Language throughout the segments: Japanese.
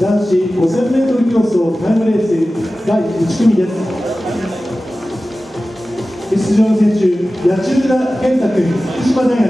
男子 5000m 競争タイムレース第1組です。出場の選手八千浦健太君福島大学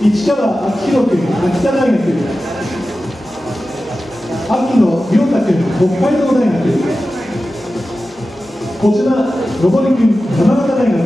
市川明宏君秋田大学。秋野亮太君北海道大学小島昇君山形大学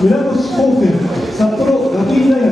村越高専札幌学院大学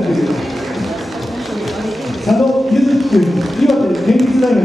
佐野柚月君岩手県立大学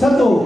佐藤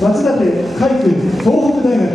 松立海君東北大学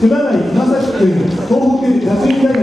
熊谷正樹君東北学院大学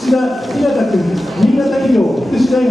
土田日向君新潟企業福祉大学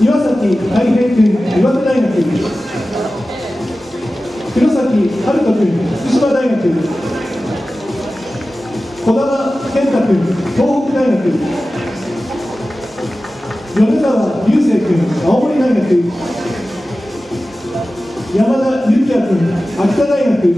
岩崎太平君岩手大学黒崎春人君福島大学児玉健太君東北大学米沢流星君青森大学。山田幸也君秋田大学。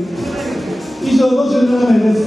以上の17名です。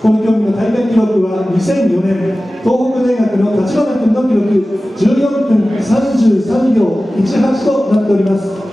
この競技の大会記録は2004年。東北大学の立花君の記録14分33秒18となっております。